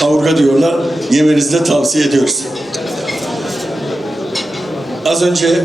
kavurga diyorlar. Yemenizi de tavsiye ediyoruz. Az önce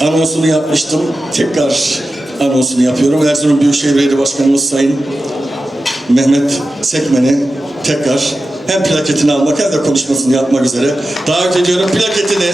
anonsunu yapmıştım. Tekrar anonsunu yapıyorum. Erzurum Büyükşehir Belediye Başkanımız Sayın Mehmet Sekmen'i tekrar hem plaketini almak hem de konuşmasını yapmak üzere davet ediyorum. Plaketini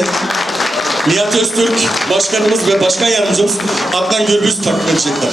Nihat Öztürk Başkanımız ve Başkan Yardımcımız Adnan Gürbüz takdim edecekler.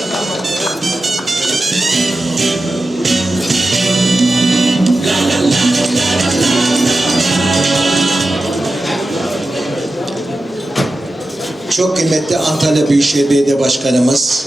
Çok kıymetli Antalya Büyükşehir Belediye Başkanımız,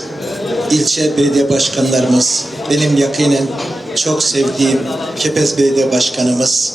ilçe belediye başkanlarımız, benim yakinen çok sevdiğim Kepez Belediye Başkanımız,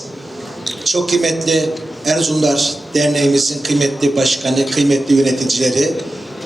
çok kıymetli Erzurumlar Derneğimizin kıymetli başkanı, kıymetli yöneticileri,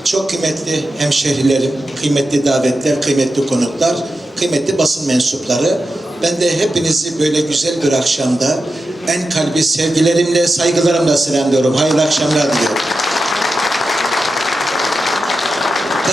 çok kıymetli hemşehrilerim, kıymetli davetler, kıymetli konuklar, kıymetli basın mensupları. Ben de hepinizi böyle güzel bir akşamda en kalbi sevgilerimle, saygılarımla selamlıyorum. Hayırlı akşamlar diliyorum.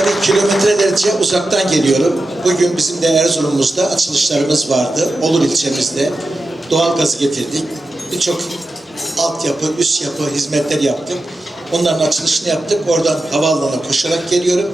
Tabii kilometrelerce uzaktan geliyorum. Bugün bizim de Erzurum'umuzda açılışlarımız vardı. Olur ilçemizde. Doğal gazı getirdik. Birçok altyapı, üst yapı hizmetler yaptık. Onların açılışını yaptık. Oradan havaalanına koşarak geliyorum.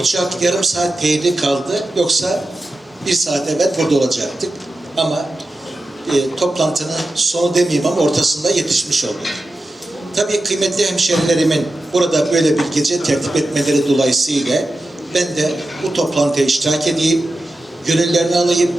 Uçak yarım saat tehlikeli kaldı. Yoksa bir saat evvel burada olacaktık. Ama e, toplantının sonu demeyeyim ama ortasında yetişmiş olduk. Tabii kıymetli hemşerilerimin burada böyle bir gece tertip etmeleri dolayısıyla ben de bu toplantıya iştirak edeyim, gönüllerini alayım.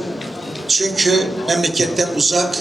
Çünkü memleketten uzak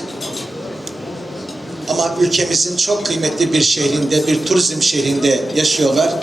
ama ülkemizin çok kıymetli bir şehrinde, bir turizm şehrinde yaşıyorlar.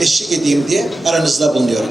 Eşlik edeyim diye aranızda bulunuyorum.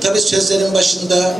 Tabii sözlerin başında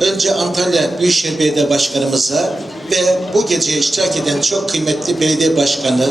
önce Antalya Büyükşehir Belediye Başkanımıza ve bu geceye iştirak eden çok kıymetli belediye başkanı,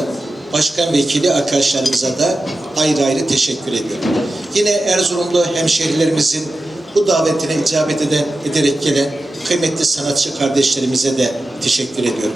başkan vekili arkadaşlarımıza da ayrı ayrı teşekkür ediyorum. Yine Erzurumlu hemşehrilerimizin bu davetine icabet eden, ederek gelen kıymetli sanatçı kardeşlerimize de teşekkür ediyorum.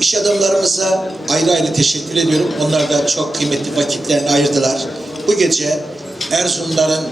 İş adamlarımıza ayrı ayrı teşekkür ediyorum. Onlar da çok kıymetli vakitlerini ayırdılar. Bu gece Erzurumların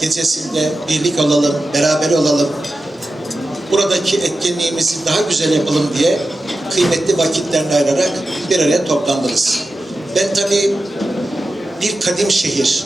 gecesinde birlik olalım, beraber olalım, buradaki etkinliğimizi daha güzel yapalım diye kıymetli vakitlerini ayırarak bir araya toplandınız. Ben tabii bir kadim şehir,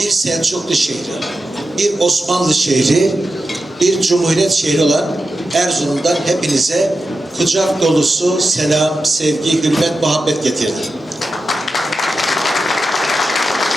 bir Selçuklu şehri, bir Osmanlı şehri, bir Cumhuriyet şehri olan Erzurum'dan hepinize kucak dolusu selam, sevgi, hürmet, muhabbet getirdim.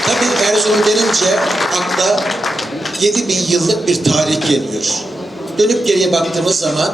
Tabii Erzurum denince akla 7000 yıllık bir tarih geliyor. Dönüp geriye baktığımız zaman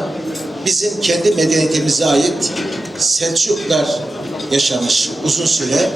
bizim kendi medeniyetimize ait Selçuklar yaşamış uzun süre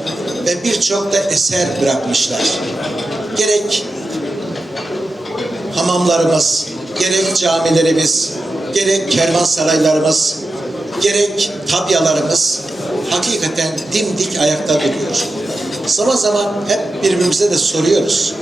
ve birçok da eser bırakmışlar. Gerek hamamlarımız, gerek camilerimiz, gerek kervansaraylarımız, gerek tabyalarımız hakikaten dimdik ayakta duruyor. Zaman zaman hep birbirimize de soruyoruz.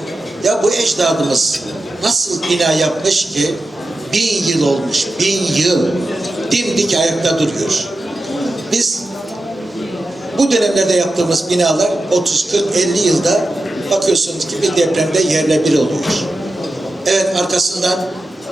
Ya bu ecdadımız nasıl bina yapmış ki bin yıl olmuş, bin yıl dimdik ayakta duruyor. Biz bu dönemlerde yaptığımız binalar 30, 40, 50 yılda bakıyorsunuz ki bir depremde yerle bir oluyor. Evet arkasından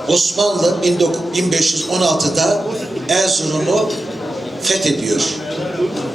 Osmanlı 1516'da Erzurum'u fethediyor.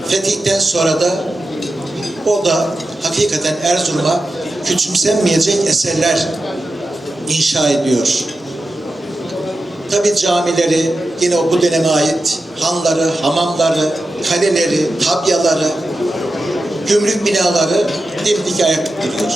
Fetihten sonra da o da hakikaten Erzurum'a küçümsenmeyecek eserler inşa ediyor. Tabi camileri yine o bu döneme ait hanları, hamamları, kaleleri, tabyaları, gümrük binaları dimdik ayakta duruyor.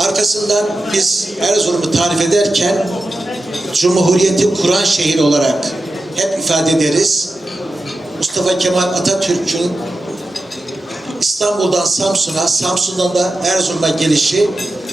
Arkasından biz Erzurum'u tarif ederken Cumhuriyeti kuran şehir olarak hep ifade ederiz. Mustafa Kemal Atatürk'ün İstanbul'dan Samsun'a, Samsun'dan da Erzurum'a gelişi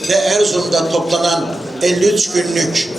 ve Erzurum'da toplanan 53 günlük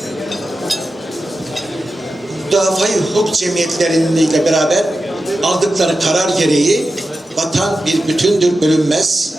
müdafaa-i hukuk cemiyetleriyle beraber aldıkları karar gereği vatan bir bütündür, bölünmez.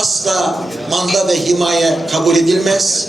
Asla manda ve himaye kabul edilmez.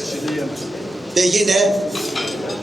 Ve yine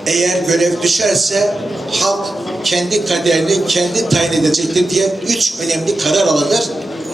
eğer görev düşerse halk kendi kaderini kendi tayin edecektir diye üç önemli karar alınır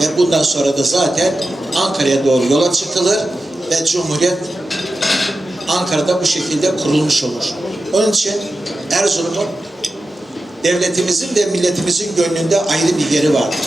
ve bundan sonra da zaten Ankara'ya doğru yola çıkılır ve Cumhuriyet Ankara'da bu şekilde kurulmuş olur. Onun için Erzurum'un devletimizin ve milletimizin gönlünde ayrı bir yeri vardır.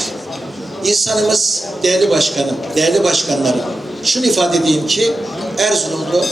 İnsanımız, değerli başkanım, değerli başkanlarım, şunu ifade edeyim ki Erzurumlu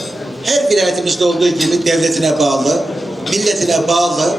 her vilayetimizde olduğu gibi devletine bağlı, milletine bağlı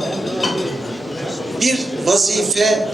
bir vazife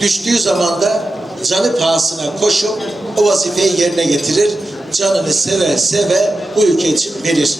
düştüğü zaman da canı pahasına koşup o vazifeyi yerine getirir. Canını seve seve bu ülke için verir.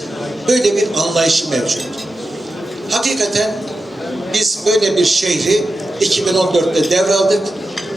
Böyle bir anlayışı mevcut. Hakikaten biz böyle bir şehri 2014'te devraldık.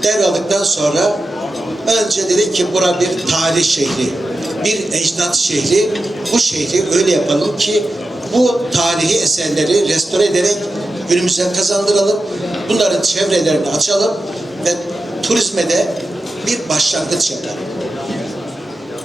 Devraldıktan sonra önce dedik ki bura bir tarih şehri, bir ecdat şehri. Bu şehri öyle yapalım ki bu tarihi eserleri restore ederek günümüze kazandıralım. Bunların çevrelerini açalım ve turizme de bir başlangıç yapalım.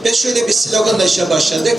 Ve şöyle bir sloganla işe başladık.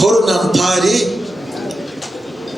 Korunan tarih,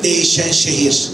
değişen şehir,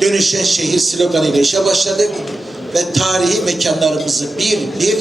dönüşen şehir sloganıyla işe başladık ve tarihi mekanlarımızı bir bir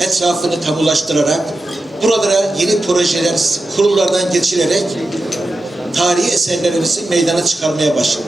etrafını kamulaştırarak buralara yeni projeler kurullardan geçirerek tarihi eserlerimizi meydana çıkarmaya başladık.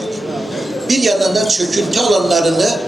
Bir yandan da çöküntü alanlarını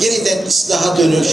yeniden islaha dönüş,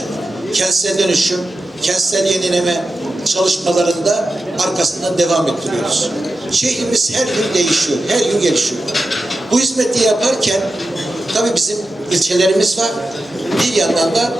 kentsel dönüşüm, kentsel yenileme çalışmalarında arkasından devam ettiriyoruz. Şehrimiz her gün değişiyor, her gün gelişiyor. Bu hizmeti yaparken tabii bizim ilçelerimiz var. Bir yandan da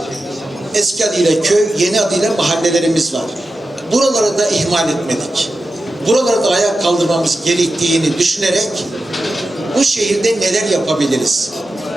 eski adıyla köy, yeni adıyla mahallelerimiz var. Buraları da ihmal etmedik. Buraları da ayağa kaldırmamız gerektiğini düşünerek bu şehirde neler yapabiliriz?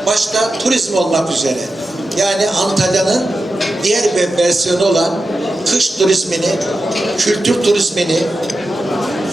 Başta turizm olmak üzere. Yani Antalya'nın diğer bir versiyonu olan kış turizmini, kültür turizmini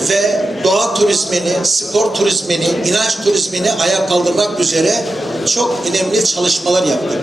ve doğa turizmini, spor turizmini, inanç turizmini ayağa kaldırmak üzere çok önemli çalışmalar yaptık.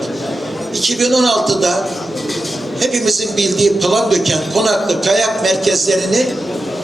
2016'da hepimizin bildiği Palandöken konaklı kayak merkezlerini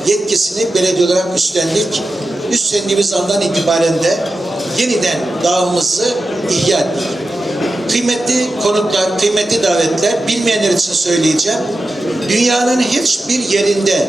yetkisini belediye olarak üstlendik. Üstlendiğimiz andan itibaren de yeniden dağımızı ihya ettik. Kıymetli konuklar, kıymetli davetler, bilmeyenler için söyleyeceğim. Dünyanın hiçbir yerinde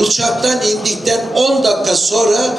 uçaktan indikten 10 dakika sonra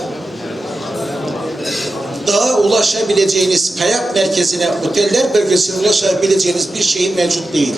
dağa ulaşabileceğiniz kayak merkezine, oteller bölgesine ulaşabileceğiniz bir şehir mevcut değil.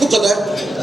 Bu kadar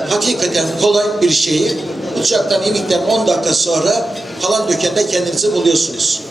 hakikaten kolay bir şeyi uçaktan indikten 10 dakika sonra Palandöken'de kendinizi buluyorsunuz.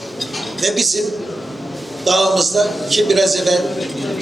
Ve bizim dağımızda ki biraz evvel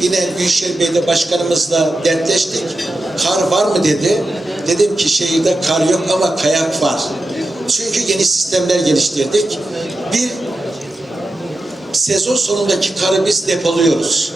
yine Büyükşehir Belediye Başkanımızla dertleştik. Kar var mı dedi. Dedim ki şehirde kar yok ama kayak var. Çünkü yeni sistemler geliştirdik. Bir sezon sonundaki karı biz depoluyoruz.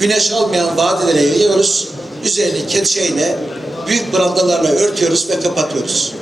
Güneş almayan vadilere yayıyoruz. Üzerini keçeyle, büyük brandalarla örtüyoruz ve kapatıyoruz.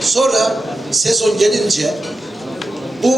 Sonra sezon gelince bu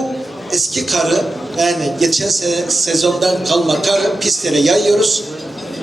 eski karı yani geçen sene sezondan kalma karı pistlere yayıyoruz.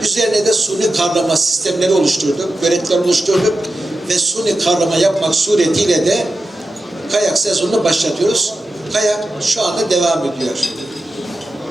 Üzerine de suni karlama sistemleri oluşturduk, göletler oluşturduk ve suni karlama yapmak suretiyle de kayak sezonunu başlatıyoruz. Kayak şu anda devam ediyor.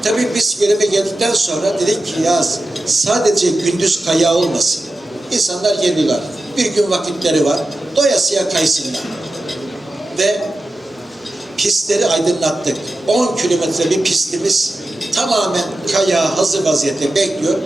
Tabii biz göreve geldikten sonra dedik ki ya sadece gündüz kayağı olmasın. İnsanlar geliyorlar. Bir gün vakitleri var. Doyasıya kaysınlar. Ve pistleri aydınlattık. 10 kilometre bir pistimiz tamamen kayağı hazır vaziyette bekliyor.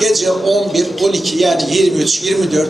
Gece 11, 12 yani 23, 24,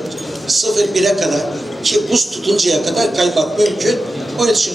01'e kadar ki buz tutuncaya kadar kaymak mümkün. Onun için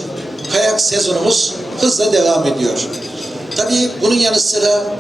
kayak sezonumuz hızla devam ediyor. Tabii bunun yanı sıra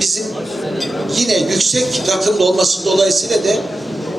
bizim yine yüksek rakımlı olması dolayısıyla da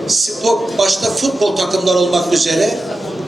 spor başta futbol takımlar olmak üzere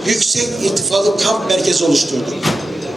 yüksek irtifalı kamp merkezi oluşturduk.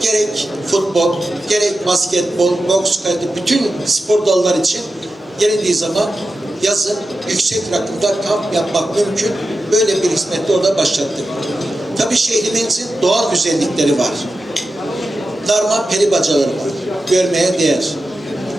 Gerek futbol, gerek basketbol, boks, bütün spor dalları için gelindiği zaman yazın yüksek rakımda kamp yapmak mümkün. Böyle bir hizmeti orada başlattık. Tabii şehrimizin doğal güzellikleri var. Darma peri bacaları var. Görmeye değer.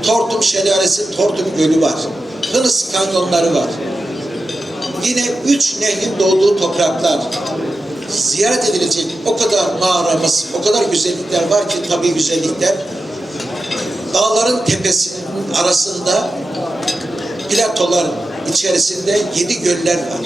Tortum Şelalesi, Tortum Gölü var. Hınıs kanyonları var. Yine üç nehrin doğduğu topraklar. Ziyaret edilecek o kadar mağaramız, o kadar güzellikler var ki tabii güzellikler. Dağların tepesinin arasında platolar içerisinde yedi göller var.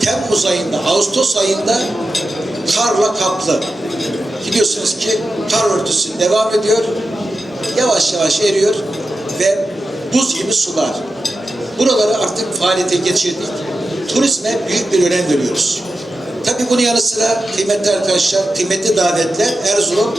Temmuz ayında, Ağustos ayında karla kaplı. Biliyorsunuz ki kar örtüsü devam ediyor. yavaş yavaş eriyor ve buz gibi sular. Buraları artık faaliyete geçirdik. Turizme büyük bir önem veriyoruz. Tabii bunun yanı sıra kıymetli arkadaşlar, kıymetli davetler Erzurum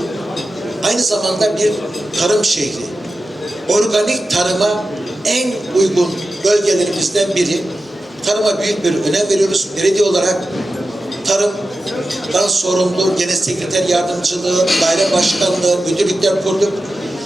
aynı zamanda bir tarım şehri. Organik tarıma en uygun bölgelerimizden biri. Tarıma büyük bir önem veriyoruz. Belediye olarak tarımdan sorumlu genel sekreter yardımcılığı, daire başkanlığı, müdürlükler kurduk.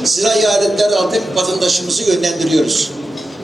Zirai aletler aldık, vatandaşımızı yönlendiriyoruz.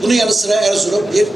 Bunun yanı sıra Erzurum bir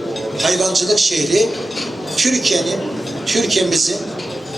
hayvancılık şehri. Türkiye'nin, Türkiye'mizin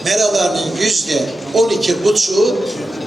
meralarının yüzde on iki buçuğu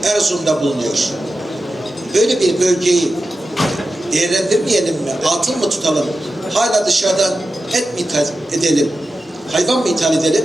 Erzurum'da bulunuyor. Böyle bir bölgeyi değerlendirmeyelim mi? Atıl mı tutalım? Hala dışarıdan et mi ithal edelim? Hayvan mı ithal edelim?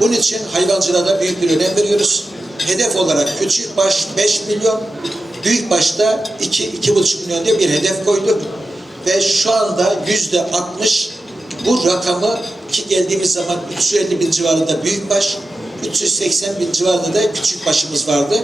Bunun için hayvancılığa büyük bir önem veriyoruz. Hedef olarak küçük baş 5 milyon, büyük başta 2 2,5 milyon diye bir hedef koyduk. Ve şu anda yüzde 60 bu rakamı ki geldiğimiz zaman 350 bin civarında büyük baş, 380 bin civarında da küçük başımız vardı.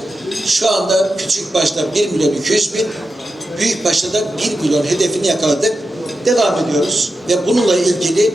Şu anda küçük başta 1 milyon 200 bin, büyük başta da 1 milyon hedefini yakaladık. Devam ediyoruz ve bununla ilgili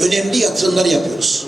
önemli yatırımlar yapıyoruz.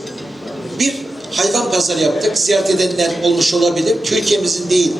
Bir hayvan pazarı yaptık. Ziyaret edenler olmuş olabilir. Türkiye'mizin değil,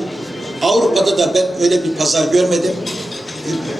Avrupa'da da ben öyle bir pazar görmedim.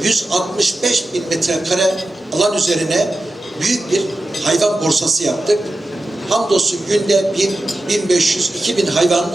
165 bin metrekare alan üzerine büyük bir hayvan borsası yaptık. Hamdolsun günde 1000, 1500, 2000 hayvan